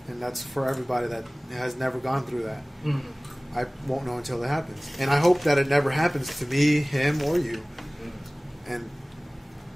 And that's for everybody that has never gone through that. Mm-hmm. I won't know until it happens. And I hope that it never happens to me, him, or you. And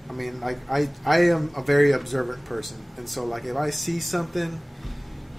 I mean, like I, I am a very observant person, and so like if I see something,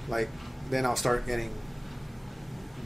like then I'll start getting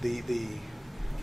the the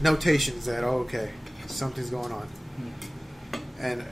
notations that oh, okay, something's going on. And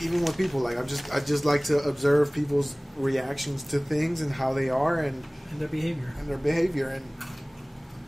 even with people, like I'm just I just like to observe people's reactions to things and how they are and And their behavior. and their behavior. And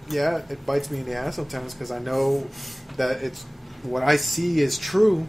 yeah it bites me in the ass sometimes because i know that it's what i see is true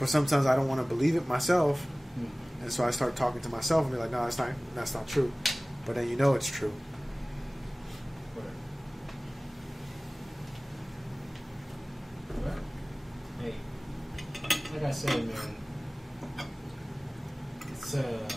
but sometimes i don't want to believe it myself. Hmm. And so i start talking to myself and be like no that's not that's not true. But then you know it's true. Hey, like I said, man, uh,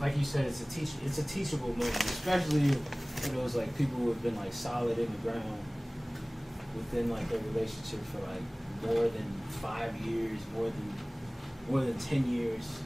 like you said, it's a teach, it's a teachable moment, especially for those like people who have been like solid in the ground within like their relationship for like more than five years, more than more than ten years,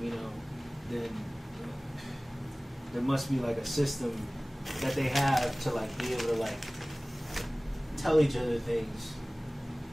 you know, then there must be like a system that they have to like be able to like tell each other things,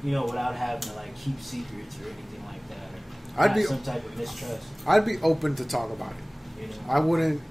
you know, without having to like keep secrets or anything I'd be- some type of mistrust, I'd be open to talk about it. you know. I wouldn't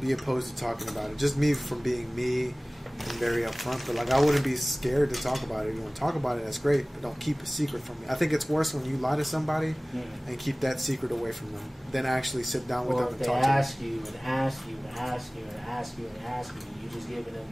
be opposed to talking about it. Just me from being me and very upfront. But like, I wouldn't be scared to talk about it. You want to talk about it? That's great. But don't keep a secret from me. I think it's worse when you lie to somebody Mm. and keep that secret away from them than actually sit down with Or them if and talk to them. ask you and ask you and ask you and ask you and ask you, you just giving them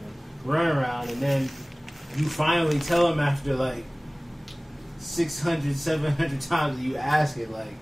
the runaround, and then you finally tell them after like 600, 700 times you ask it, like,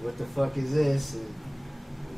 what the fuck is this? And,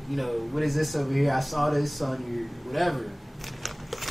you know, what is this over here? I saw this on your whatever.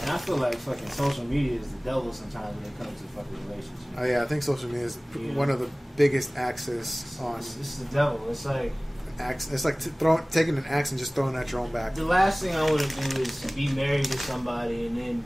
And I feel like fucking social media is the devil sometimes when it comes to fucking relationships. Oh yeah, I think social media is Yeah. one of the biggest axes on. It's, it's the devil. It's like Axe, it's like t- throw, taking an axe and just throwing it at your own back. the last thing I want to do is be married to somebody and then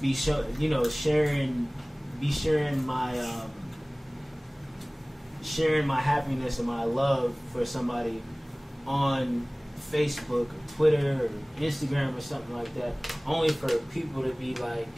be show, you know, sharing, be sharing my, um, sharing my happiness and my love for somebody on Facebook or Twitter or Instagram or something like that, only for people to be like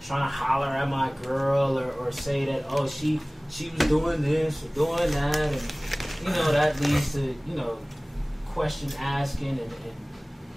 trying to holler at my girl or, or say that oh she she was doing this or doing that and you know that leads to you know question asking and, and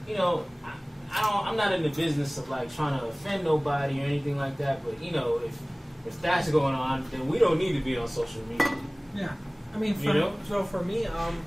you know I, I don't I'm not in the business of like trying to offend nobody or anything like that but you know if if that's going on then we don't need to be on social media Yeah, I mean, for, You know? so for me, um,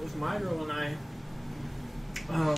with my girl and I, um,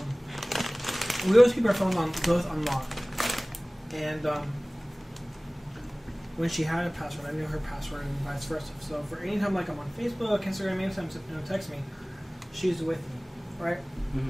we always keep our phones on both unlocked, and um, when she had a password, I knew her password and vice versa. So for any time like I'm on Facebook, Instagram, anytime you know, text me, she's with me, right?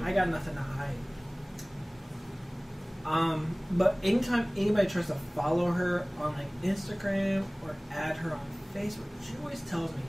I got nothing to hide. Um, but anytime anybody tries to follow her on like Instagram or add her on Facebook, she always tells me.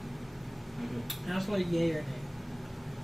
Mhm. And I was like, yay or nay.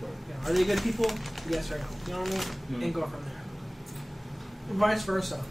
You know, are they good people? Yes or no. You know what I mean? Mhm. And go from there. Vice versa.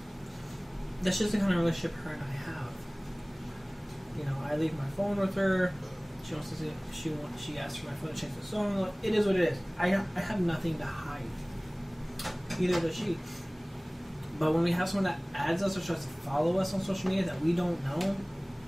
That's just the kind of relationship her and I have. You know, I leave my phone with her. She wants to see. She wants. She asks for my phone to change the song. It is what it is. I I have nothing to hide. Neither does she. But when we have someone that adds us or tries to follow us on social media that we don't know,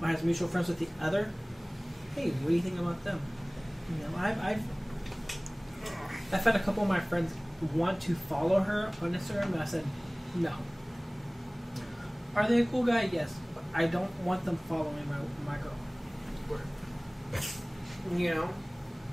or has mutual friends with the other, hey, what do you think about them? You know, I've I've I've had a couple of my friends want to follow her on Instagram, and I said no. Are they a cool guy? Yes, but I don't want them following my my girl. You know,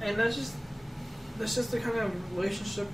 and that's just that's just the kind of relationship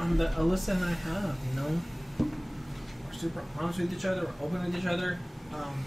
um, that Alyssa and I have. You know, we're super honest with each other. We're open with each other. Um,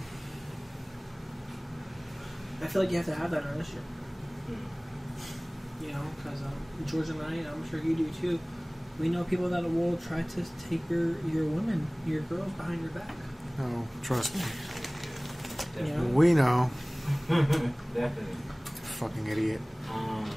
I feel like you have to have that in a relationship. You know, because um, George and I, and I'm sure you do too. We know people that will try to take your your women, your girls behind your back. Oh, trust me. You know? We know. Definitely. Fucking idiot. Um,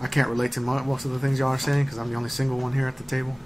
I can't relate to most of the things y'all are saying because I'm the only single one here at the table.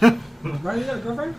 Brian, you got a girlfriend?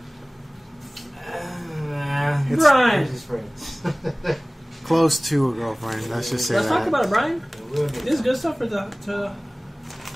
uh, It's- Brian! we're friends. Close to a girlfriend. Let's just say Let's that. talk about it, Brian. We'll This is good stuff for the. To,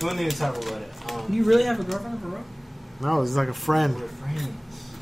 We don't need to talk about it. Um, you really have a girlfriend for real? No, it's like a friend. we're friends.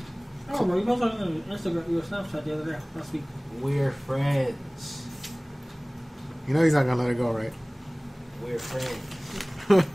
Oh, bro, you posted on Instagram, your Snapchat the other day last week. We're friends. You know he's not gonna let it go, right? We're friends.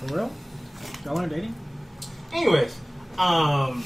For real? Y'all aren't dating? Anyways, um,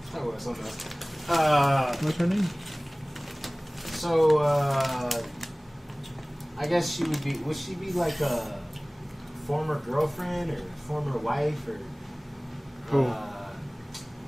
let's talk about something else. Uh, What's her name? so uh, I guess she would be. Would she be like a former girlfriend or former wife or Who? Uh,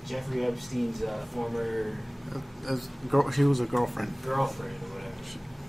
Jeffrey Epstein's uh, former As girl, she was a girlfriend. girlfriend or whatever.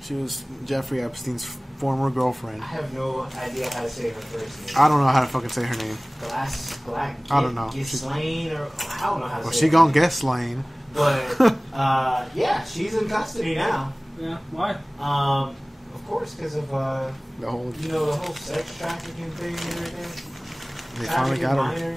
She was Jeffrey Epstein's former girlfriend. I have no idea how to say her first name. I don't know how to fucking say her name. Glass, Black, I don't know. Ghislaine, or I don't know how to Well, say she her gonna name. get slain. But uh, yeah, she's in custody now. Yeah, why? Um, of course, because of uh, The whole you know the whole sex trafficking thing and everything. they finally got her.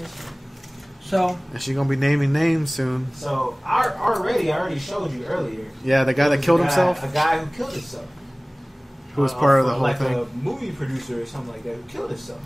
Minors. So And she's gonna be naming names soon. So I already, I already showed you earlier. Yeah, the guy that killed guy- himself, A guy who killed himself. who was uh, part of the for whole like thing. a movie producer or something like that who killed himself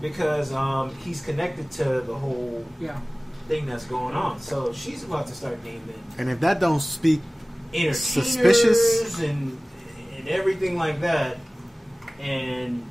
because um, he's connected to the whole yeah, thing that's going on. So she's about to start naming And if that don't speak, Suspicious? and and everything like that. And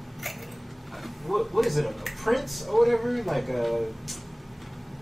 what what is it? A, prince or whatever? Like a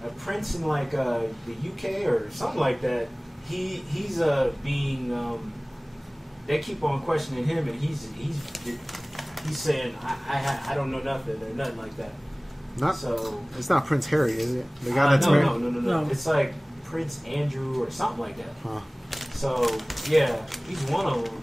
a prince in like uh, the UK or something like that. He he's uh being um, they keep on questioning him and he's he's he's saying I I, I don't know nothing or nothing like that. not So it's not Prince Harry, is it? The guy uh, that's no, married. no no no no No. it's like Prince Andrew or something like that. Huh. So yeah, he's one of them,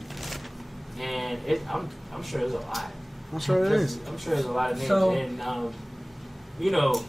and it, I'm I'm sure there's a lot. I'm sure it is. I'm sure there's a lot of names, So- and um, you know,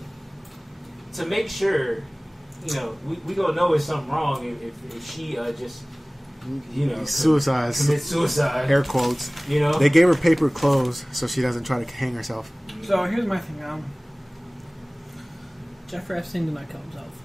to make sure, you know, we we gonna know it's something wrong if, if, if she uh, just you know Suicide. commit suicide. Air quotes. You know, They gave her paper clothes so she doesn't try to hang herself. So here's my thing. Um, Jeffrey Epstein did not kill himself.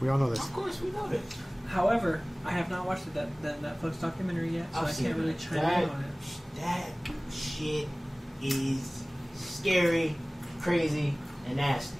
We all know this. of course we know this. However, I have not watched that that Netflix documentary yet, so I've I can't really that. chime that, in on it. That shit is scary, crazy, and nasty.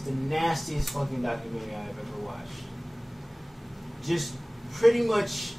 It's the nastiest fucking documentary I've ever watched. Just pretty much,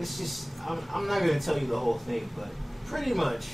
it's just, I'm, I'm not gonna tell you the whole thing, but pretty much,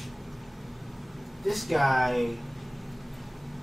this guy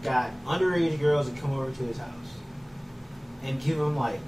got underage girls to come over to his house and give him like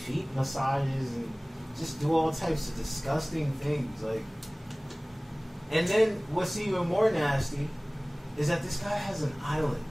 feet massages and just do all types of disgusting things. Like, and then what's even more nasty is that this guy has an island.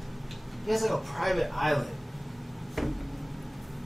He has like a private island.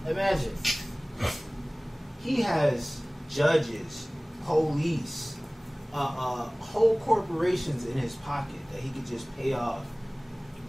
Imagine. He has judges, police, uh, uh, whole corporations in his pocket that he could just pay off.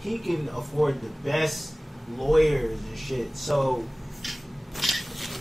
He can afford the best lawyers and shit. So,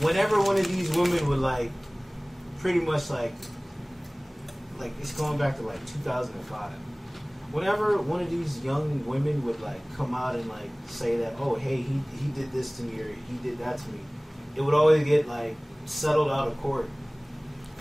whenever one of these women would like, pretty much like, like it's going back to like 2005. Whenever one of these young women would like come out and like say that, oh hey, he he did this to me or he did that to me, it would always get like settled out of court.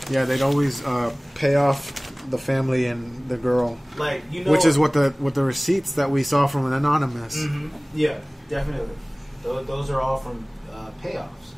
Yeah, they'd always uh, pay off the family and the girl, Like you know, which is what the what the receipts that we saw from an anonymous. hmm Yeah, definitely. Those, those are all from uh, payoffs.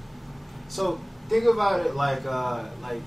So think about it like uh, like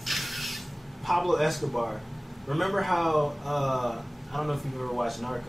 Pablo Escobar. Remember how uh, I don't know if you've ever watched Narcos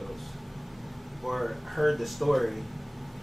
or heard the story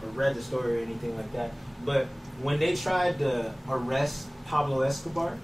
or read the story or anything like that. But when they tried to arrest Pablo Escobar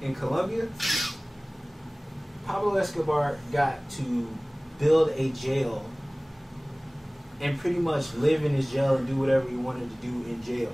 in Colombia, Pablo Escobar got to build a jail and pretty much live in his jail and do whatever he wanted to do in jail.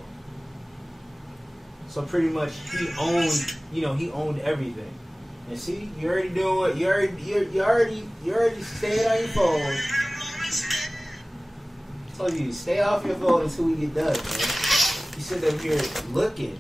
So pretty much he owned, you know, he owned everything. And see, you already doing you already you you already you already staying on your phone. I told you stay off your phone until we get done, man. You sit up here looking.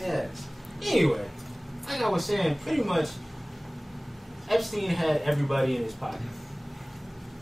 Yes. Anyway, like I was saying, pretty much Epstein had everybody in his pocket.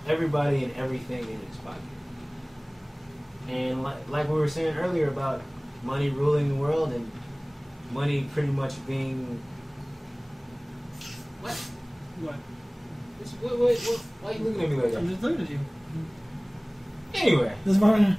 Everybody and everything in his pocket. And like, like we were saying earlier about money ruling the world and money pretty much being what? What? It's- What, what, what, why are you looking at me like that? I'm just looking at you. Anyway, This is my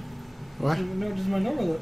What? no, this is my normal look.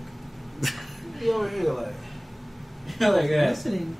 you over here like like that. Listening.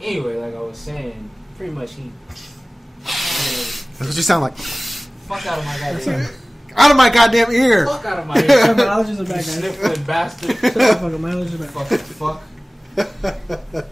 Anyway, like I was saying, pretty much he That's what you sound like. fuck out of my goddamn Out of my goddamn ear! fuck out of my ear. my allergies are You back, guys. sniffling bastard. Shut the fuck up, my allergies are back. Fucking fuck. But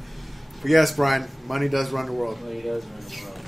yes, Brian, money does run the world. He does run the world.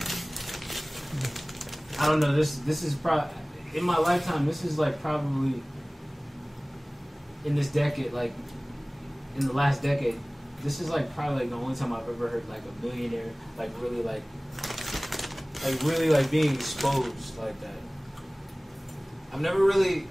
I don't know. This this is probably in my lifetime. This is like probably in this decade, like in the last decade. This is like probably like the only time I've ever heard like a millionaire like really like like really like being exposed like that. I've never really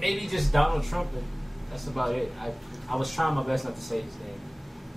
maybe just Donald Trump. And that's about it. I I was trying my best not to say his name,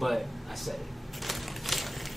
but I said it.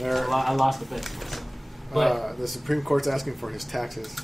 I, There, lo- I lost the bet to myself. But uh, the Supreme Court's asking for his taxes,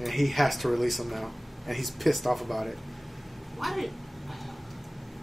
and he has to release them now. and he's pissed off about it. Why did?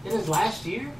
It is last year.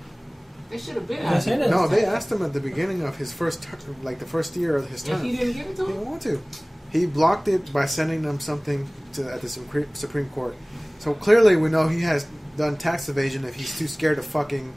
They should have been. Yes, asking it is. for No, they asked him at the beginning of his first term, like the first year of his And term. he didn't give it to He him. didn't want to. He blocked it by sending them something to at the Supreme Supreme Court. So clearly, we know he has done tax evasion if he's too scared to fucking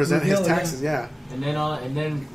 present his Reveal it, yeah. taxes. Yeah, And then, uh, and then,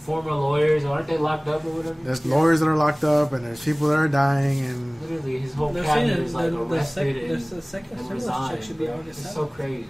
former lawyers aren't they locked up or whatever? there's lawyers that are locked up, and there's people that are dying, and Literally, his whole They're cabinet that is like the, the, arrested sec, and, the, the second and resigned. check should be bro. August It's so 7th. crazy.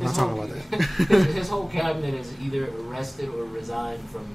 I'm not talking about that. his, his whole cabinet is either arrested or resigned from,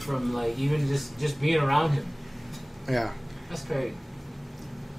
from like even just just being around him. yeah. That's crazy.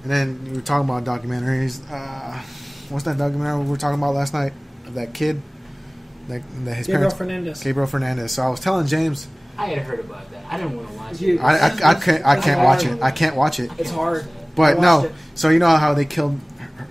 And then you were talking about documentaries. Uh, what's that documentary we were talking about last night of that kid? That, that his Gabriel parents, Fernandez. Gabriel Fernandez. So I was telling James, I had heard about that. I didn't want to watch You- it. I, I, I can't, I can't watch it. I can't watch it. It's hard. But no, it. so you know how they killed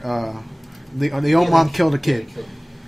uh, the the old Yeah, mom they- killed a yeah, kid. they.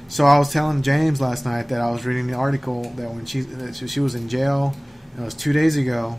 So I was telling James last night that I was reading the article that when she that she she was in jail, it was two days ago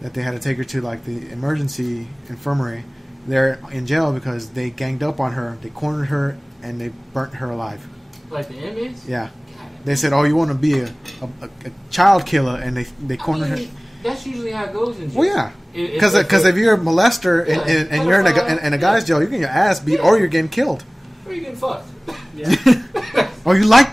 that they had to take her to like the emergency infirmary. They're in jail because they ganged up on her, they cornered her, and they burnt her alive. Like the inmates. Yeah, God. they said, "Oh, you want to be a, a, a child killer?" And they they I cornered mean, her. that's usually how it goes in jail. Well, yeah, because if- because if you're a molester and, Yeah, and, and you're in a, gu- in, in a guy's yeah. jail, you're getting your ass beat or you're getting killed. Or you getting fucked. Yeah. Oh, you like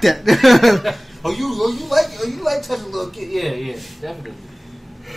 that? oh, you oh, you like oh, you like touching little kid? Yeah, yeah, definitely.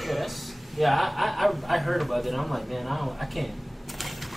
Yeah, yeah. I, I I- I heard about that. I'm like, man, I don't, I can't.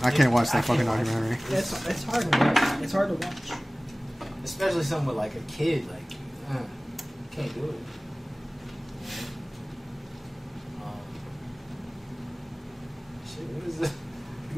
I can't watch I that fucking can't watch documentary. it's, it's hard to watch. It's hard to watch. Especially something with like a kid, like, uh, can't do it. Um, shit, what is this?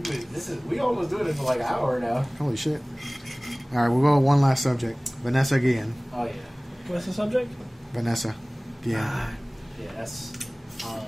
This is we almost doing it for like an hour now. Holy shit! All right, we'll go with one last subject. Vanessa Guillen. Oh yeah, What's the subject? Vanessa Guillen. Ah, yeah. That's. Um,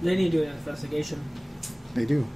they need to do an investigation. They do.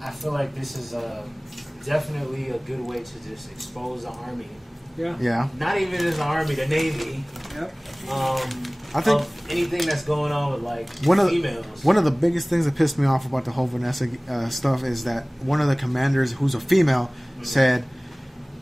I feel like this is uh, definitely a good way to just expose the army. Yeah. Yeah. Not even as the army, the navy. Yep. Um, I think- of anything that's going on with like One of the- females. One of the biggest things that pissed me off about the whole Vanessa uh, stuff is that one of the commanders, who's a female, said,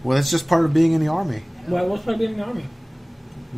"Well, that's just part of being in the army, Well, what's part of being in the army?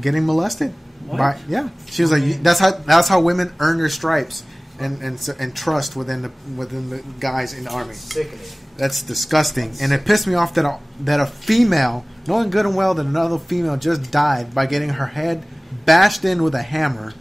getting molested." What? By, yeah, she was like, "That's how that's how women earn their stripes and and and trust within the within the guys in the army." sickening. That's disgusting, and it pissed me off that a, that a female, knowing good and well that another female just died by getting her head bashed in with a hammer,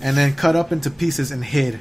and then cut up into pieces and hid,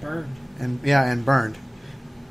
Burned. and yeah, and burned.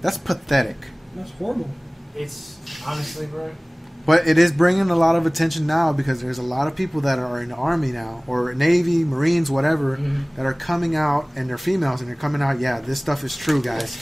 That's pathetic. That's horrible. It's honestly, bro. But it is bringing a lot of attention now because there's a lot of people that are in the army now, or Navy, Marines, whatever, Mhm. that are coming out, and they're females, and they're coming out. Yeah, this stuff is true, guys.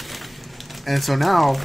And so now,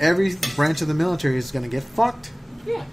every branch of the military is going to get fucked. Yeah,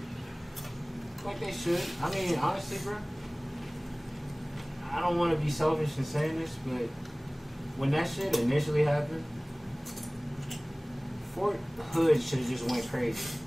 like they should. I mean, honestly, bro. I don't want to be selfish in saying this, but when that shit initially happened, Fort Hood should have just went crazy.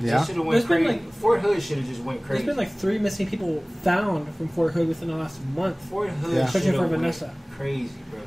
Yeah. Should have went There's been, crazy. like- Fort Hood should have just went crazy. There's been like three missing people found from Fort Hood within the last month. Fort Hood Yeah. should Searching for have went Vanessa. crazy, bro.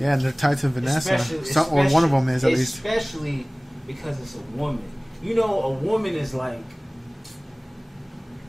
Yeah, and they're tied to Vanessa. Especially- Some, or one of them is at least. Especially because it's a woman. You know, a woman is like,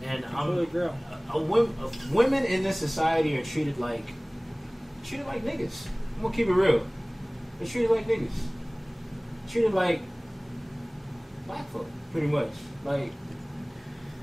and I'm Holy girl. a, a, wom- a, women in this society are treated like treated like niggas. I'm gonna keep it real. They're treated like niggas. Treated like black folk, pretty much. Like,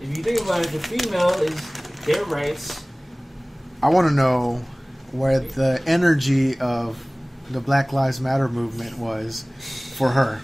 if you think about it, the female is their rights. I want to know where the energy of the Black Lives Matter movement was for her.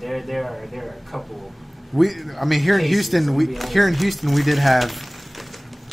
There, there are there are a couple. We, I mean, here in Houston, we to be honest. here in Houston we did have.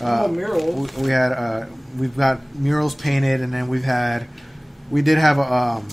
Uh, Oh, murals. We, we had uh, we've got murals painted, and then we've had we did have a um,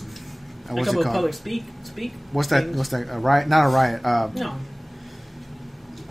uh, A what's couple it of public called? speak speak. What's that? things. What's that? A riot? Not a riot. Uh, No.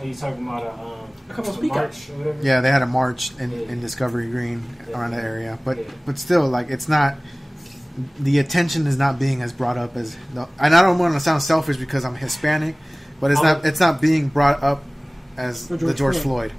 Are you talking about a um, A couple a speak march or whatever? Yeah, they had a march in, Yeah. in Discovery Green Yeah. around the area, but Yeah. but still, like it's not the attention is not being as brought up as. The, and I don't want to sound selfish because I'm Hispanic, but it's I not oh. it's not being brought up as For the George George Floyd.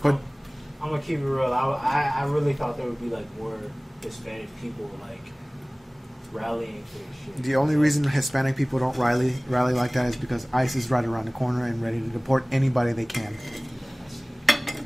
Floyd. But I'm gonna keep it real. I, I, I really thought there would be like more Hispanic people like rallying for this shit. The only reason Hispanic people don't rally rally like that is because ICE is right around the corner and ready to deport anybody they can,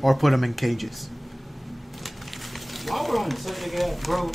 or put them in cages. While we're on the subject bro,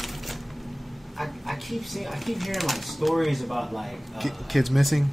I, I keep seeing, I keep hearing like stories about like uh, Ki kids missing.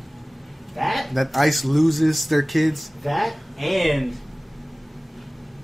that, That ICE loses their kids. that, and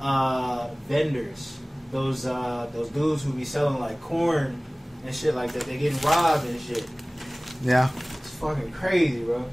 uh, vendors, those uh, those dudes who be selling like corn and shit like that. They getting robbed and shit. Yeah, It's fucking crazy, bro.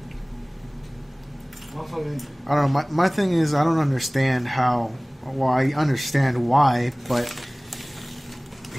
I don't know. My my thing is I don't understand how. Well, I understand why, but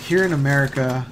here in America,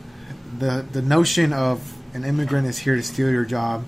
the the notion of an immigrant is here to steal your job.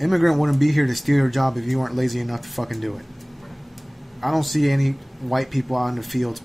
Immigrant wouldn't be here to steal your job if you weren't lazy enough to fucking do it. I don't see any white people out in the fields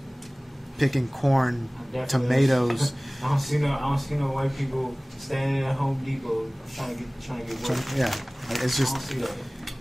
picking corn, tomatoes. I don't see no, I don't see no white people standing at Home Depot trying to get trying to get work. yeah, like, it's I just don't see that.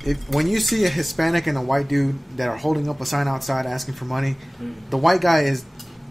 if when you see a Hispanic and a white dude that are holding up a sign outside asking for money, Mm. the white guy is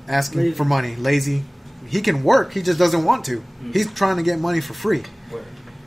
asking Lazy. for money, lazy. He can work, he just doesn't want to. Mm. He's trying to get money for free.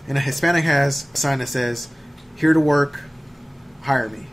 And a Hispanic has a sign that says, "Here to work, hire me."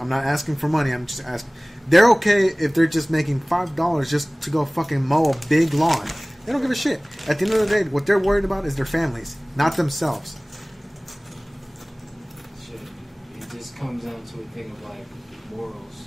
I'm not asking for money. I'm just asking. They're okay if they're just making five dollars just to go fucking mow a big lawn. They don't give a shit. At the end of the day, what they're worried about is their families, not themselves. Shit. It just comes down to a thing of like morals,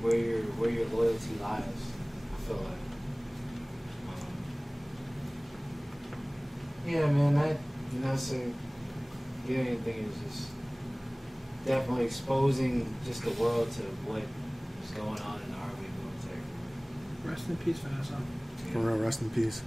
where your where your loyalty lies. I feel like. Um, yeah, man. That you know, so the other thing is just definitely exposing just the world to what is going on in the army and military. Rest in peace, Vanessa. For real, rest in peace.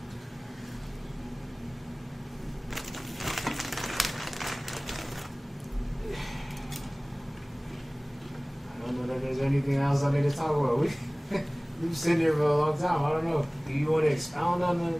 I don't know that there's anything else I need to talk about. We, we've been sitting here for a long time. I don't know. Do you want to expound on the?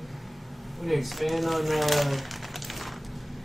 Want to expand on uh,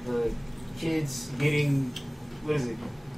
the kids getting what is it?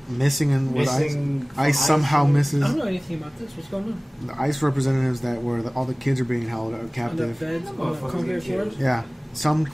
Missing and what ICE, Missing. from ICE somehow ICE? I don't know anything about this. What's going on? the ICE representatives that were the, all the kids are being held uh, On the captive. beds, on the Motherfuckers concrete get killed. floors? Yeah, some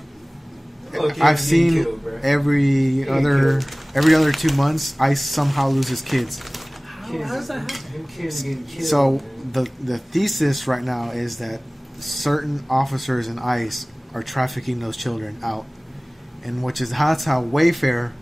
Little kids I've getting seen killed, bro. every Getting other killed. every other two months. ICE somehow loses kids. How, Kids- how does that happen? Them kids getting killed. So man. the the thesis right now is that certain officers in ICE are trafficking those children out, and which is that's how Wayfair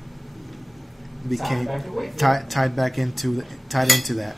became back Wayfair. tied tied back into tied into that.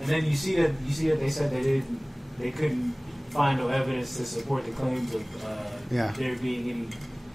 And then you see that you see that they said they didn't, they couldn't find no evidence to support the claims of uh, Yeah. there being any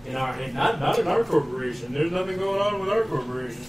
in our in, not not in our corporation. There's nothing going on with our corporation.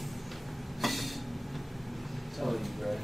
Telling you, bro,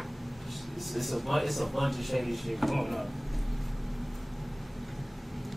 it's, it's a it's a bunch of shady shit going on.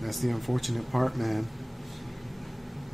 That's the unfortunate part, man.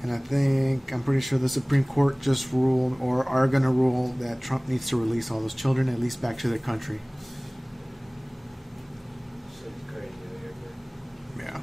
And I think I'm pretty sure the Supreme Court just ruled or are going to rule that Trump needs to release all those children at least back to their country. Shit's crazy here. Yeah.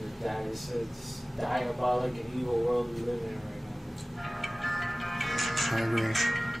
It's a, di- it's a it's a diabolic and evil world we live in right now. I agree.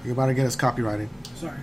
You're about to get us copyrighted. Sorry.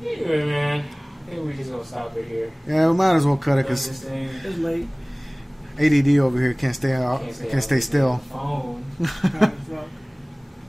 Anyway, man, I think we're just gonna stop it here. Yeah, we might as well cut it because. It's late. ADD over here can't stay out, Can't stay, can't stay still. Phone. Proud as fuck.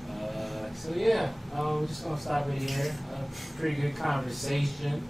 Uh, so yeah, um, we're just gonna stop it here. A pretty good conversation.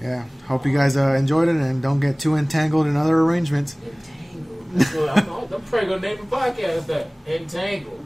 Yeah. Hope you guys uh, enjoyed it and don't get too entangled in other arrangements. Entangled. That's what I'm, I'm probably gonna name the podcast that. Entangled.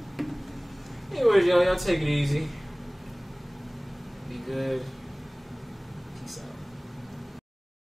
Anyways, y'all, y'all take it easy. Be good. Peace out.